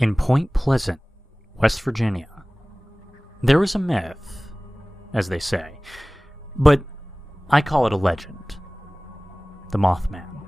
In Point Pleasant, West Virginia, there is a myth, as they say, but I call it a legend. The Mothman.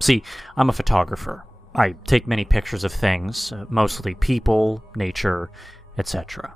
See, I'm a photographer. I take many pictures of things, uh, mostly people, nature, etc.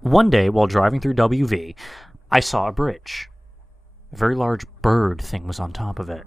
One day, while driving through WV, I saw a bridge. A very large bird thing was on top of it.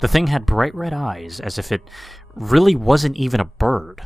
The thing had bright red eyes, as if it really wasn't even a bird.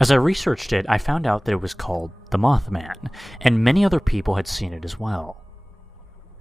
As I researched it, I found out that it was called the Mothman, and many other people had seen it as well.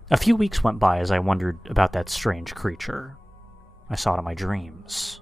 A few weeks went by as I wondered about that strange creature. I saw it in my dreams.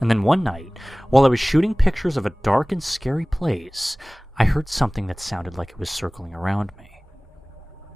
And then one night, while I was shooting pictures of a dark and scary place, I heard something that sounded like it was circling around me.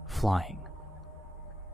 Flying.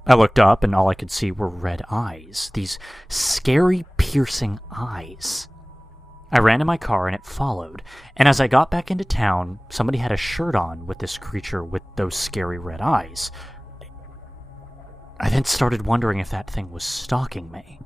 I looked up, and all I could see were red eyes. These scary, piercing eyes. I ran to my car and it followed, and as I got back into town, somebody had a shirt on with this creature with those scary red eyes. I then started wondering if that thing was stalking me,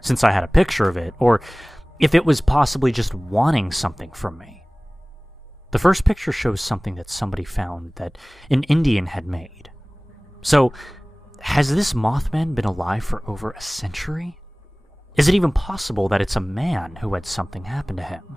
since I had a picture of it, or if it was possibly just wanting something from me. The first picture shows something that somebody found that an Indian had made. So, has this Mothman been alive for over a century? Is it even possible that it's a man who had something happen to him?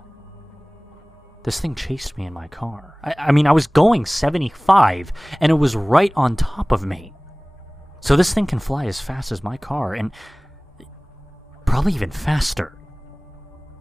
This thing chased me in my car. I, I, mean, I was going 75, and it was right on top of me. So this thing can fly as fast as my car, and probably even faster.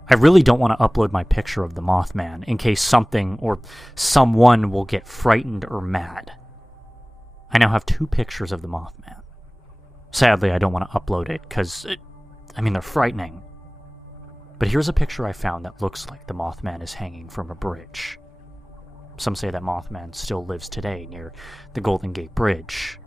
I really don't want to upload my picture of the Mothman in case something or someone will get frightened or mad. I now have two pictures of the Mothman. Sadly, I don't want to upload it because uh, I mean, they're frightening. But here's a picture I found that looks like the Mothman is hanging from a bridge. Some say that Mothman still lives today near the Golden Gate Bridge.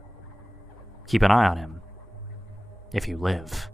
Keep an eye on him. If you live.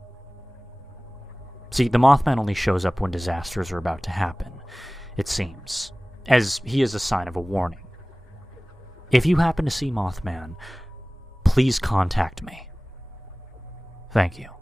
See, the Mothman only shows up when disasters are about to happen, it seems, as he is a sign of a warning. If you happen to see Mothman, please contact me. Thank you.